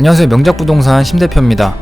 안녕하세요. 명작부동산 심대표입니다.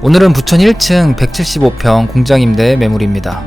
오늘은 부천 1층 175평 공장임대 매물입니다.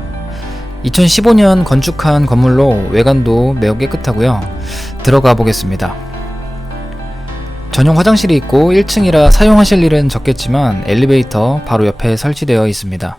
2015년 건축한 건물로 외관도 매우 깨끗하고요. 들어가 보겠습니다. 전용 화장실이 있고 1층이라 사용하실 일은 적겠지만 엘리베이터 바로 옆에 설치되어 있습니다.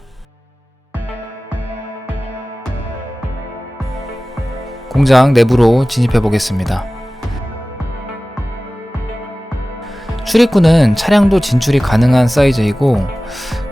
공장 내부로 진입해 보겠습니다. 출입구는 차량도 진출이 가능한 사이즈이고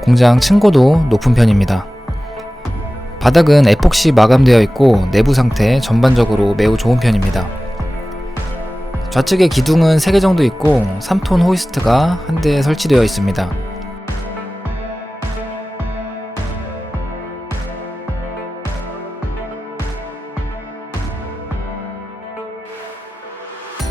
공장 층고도 높은 편입니다. 바닥은 에폭시 마감되어 있고 내부 상태 전반적으로 매우 좋은 편입니다. 좌측에 기둥은 3개 정도 있고 3톤 호이스트가 한 대 설치되어 있습니다.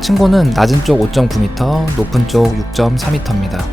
층고는 낮은 쪽 5.9m, 높은 쪽 6.4m입니다.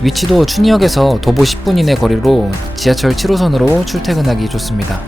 위치도 춘희역에서 도보 10분 이내 거리로 지하철 7호선으로 출퇴근하기 좋습니다.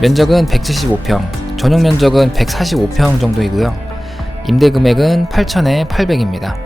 면적은 175평, 전용 면적은 145평 정도이고요. 임대 금액은 8,000에 800입니다.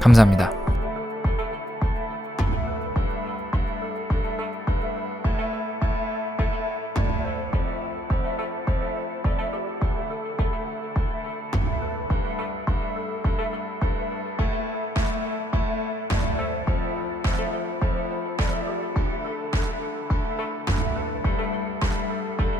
감사합니다.